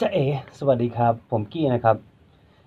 จะเอ สวัสดีครับ ผมกี้นะครับ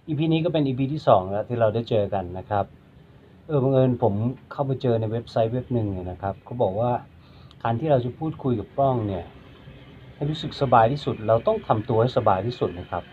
EP นี้ก็เป็น EP ที่สองแล้วที่เราได้เจอกันนะครับ เออบังเอิญผมเข้าไปเจอในเว็บไซต์เว็บหนึ่งเนี่ยนะครับเขาบอกว่าการที่เราจะพูดคุยกับกล้องเนี่ยให้รู้สึกสบายที่สุด เราต้องทำตัวให้สบายที่สุดนะครับ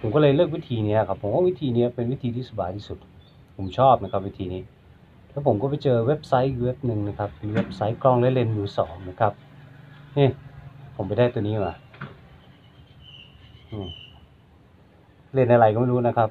ผมก็เลยเลือกวิธีนี้ครับผมว่าวิธีนี้เป็นวิธีที่สบายที่สุด ผมชอบนะครับวิธีนี้ แล้วผมก็ไปเจอเว็บไซต์เว็บหนึ่งนะครับเป็นเว็บไซต์กล้องและเลนส์มือสองนะครับนี่ผมไปได้ตัวนี้มา เลนอะไรก็ไม่รู้นะครับ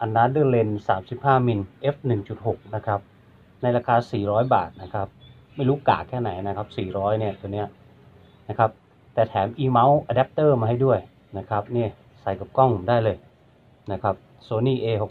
อันนั้นเดอร์เลน35 มิล f 1.6 นะครับ ในราคา 400 บาทนะครับ ไม่รู้กากแค่ไหนนะครับ 400 เนี่ยตัวเนี้ยนะครับ แต่แถม e-mount adapter มาให้ด้วยนะครับนี่ใส่กับกล้องผมได้เลยนะครับ Sony A 6005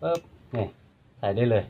ปึ๊บนี่ใส่ได้เลย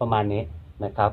ประมาณนี้นะครับ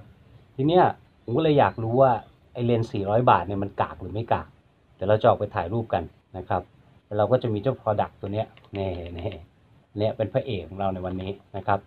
ทีเนี้ยผมก็เลยอยากรู้ว่าไอเลนส์400 บาทเนี่ยมันกากหรือไม่กากเดี๋ยวเราจะออกไปถ่ายรูปกันนะครับแล้วเราก็จะมีเจ้า Product ตัวเนี้ยนี่นี่เนี่ยเป็นพระเอกของเราในวันนี้นะครับ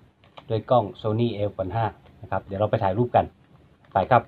ด้วยกล้อง Sony A15 นะครับ เดี๋ยวเราไปถ่ายรูปกัน ไปครับ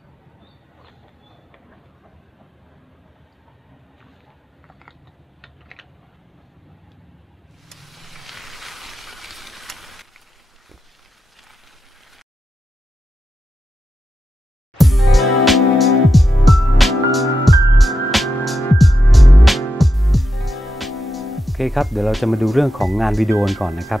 โอเคครับเดี๋ยวเราจะมาดูเรื่องของงานวิดีโอกันก่อนนะครับ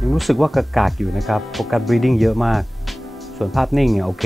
ยังรู้สึกว่ากากๆอยู่นะครับ focus breathing เยอะมาก ส่วนภาพนิ่งเนี่ยโอเค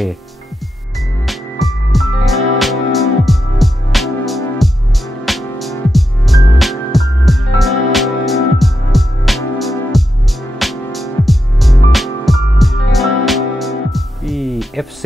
ที่ F4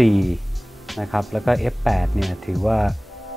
นะครับแล้วก็ F8 เนี่ยถือว่า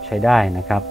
ใช้ได้นะครับ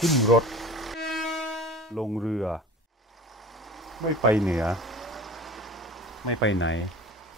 ขึ้นรถ ลงเรือ ไม่ไปเหนือ ไม่ไปไหน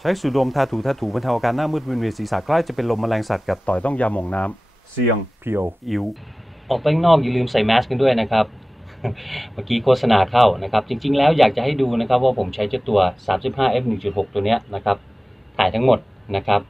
ใช้สูดดมทาถูทาถูบรรเทาอาการหน้ามืดวินเวียนศีรษะใกล้จะเป็นลมแมลงสัตว์กัดต่อยต้องยาหม่องน้ำเสี่ยงเพียวอิ้วออกไปข้างนอกอย่าลืมใส่แมสกันด้วยนะครับเมื่อกี้โฆษณาเข้านะครับ จริง ๆ แล้วอยากจะให้ดูนะครับว่าผมใช้เจ้าตัว 35 f 1.6 ตัวเนี้ยนะครับ ถ่ายทั้งหมดนะครับ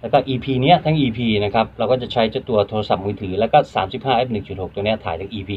แล้วก็ EP เนี้ยทั้ง EP นะครับเราก็จะใช้เจ้าตัวโทรศัพท์มือถือ แล้วก็ 35 f 1.6 ตัวเนี้ยถ่ายทั้ง EP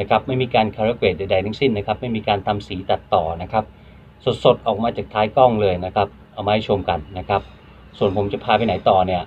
นะครับไม่มีการคารคเตอร์ใดๆทั้งสิ้นนะครับไม่มีการทำสีตัดต่อนะครับ สดๆ ออกมาจากท้ายกล้องเลยนะครับ เอามาให้ชมกันนะครับ ส่วนผมจะพาไปไหนต่อเนี่ย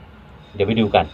เดี๋ยวไปดูกัน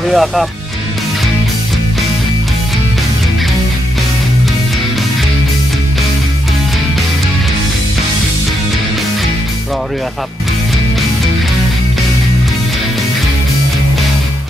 เรือครับรอเรือครับ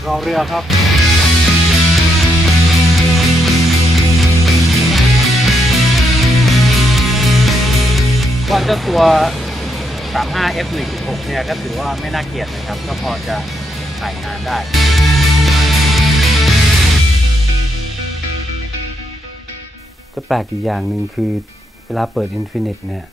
รอเรือครับว่าเจ้าตัว 35 f 1.6 เนี่ยก็ถือว่าไม่น่าเกลียดนะครับ ก็พอจะถ่ายงานได้ จะแปลกอีกอย่างหนึ่งคือเวลาเปิด Infinite เนี่ย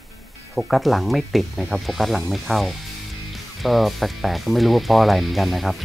โฟกัสหลังไม่ติดนะครับโฟกัสหลังไม่เข้า ก็แปลกๆก็ไม่รู้ว่าเพราะอะไรเหมือนกันนะครับ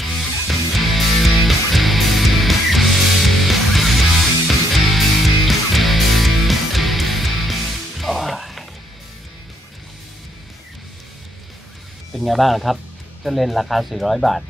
เป็นไงบ้างครับก็เลนราคา 400 บาท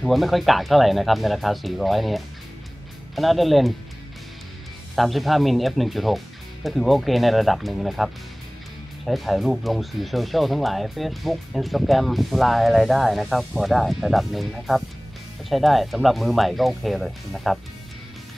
ถือว่าไม่ค่อยกากเท่าไหร่นะครับในราคา 400 เนี่ยขนาดเลนส์ 35มิล f 1.6 ก็ถือว่าโอเคในระดับหนึ่งนะครับ ใช้ถ่ายรูปลงสื่อโซเชียลทั้งหลาย Facebook Instagram Line อะไรได้นะครับพอได้ระดับหนึ่งนะครับ ก็ใช้ได้สำหรับมือใหม่ก็โอเคเลยนะครับ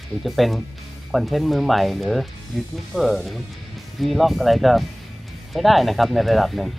หรือจะเป็นคอนเทนต์มือใหม่หรือยูทูบเบอร์หรือวีล็อกอะไรก็ใช้ได้นะครับในระดับหนึ่ง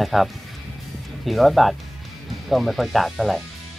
นะครับ 400 บาทก็ไม่ค่อยกากเท่าไหร่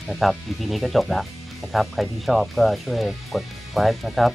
นะครับ EP นี้ก็จบแล้วนะครับ ใครที่ชอบก็ช่วยกด subscribe นะครับ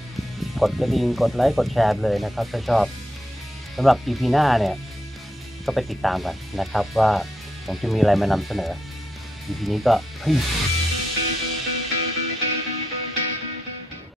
กดกระดิ่งกดไลค์กดแชร์เลยนะครับถ้าชอบสำหรับ EP หน้าเนี่ยก็ไปติดตามกันนะครับว่าผมจะมีอะไรมานำเสนอ EP นี้ก็พี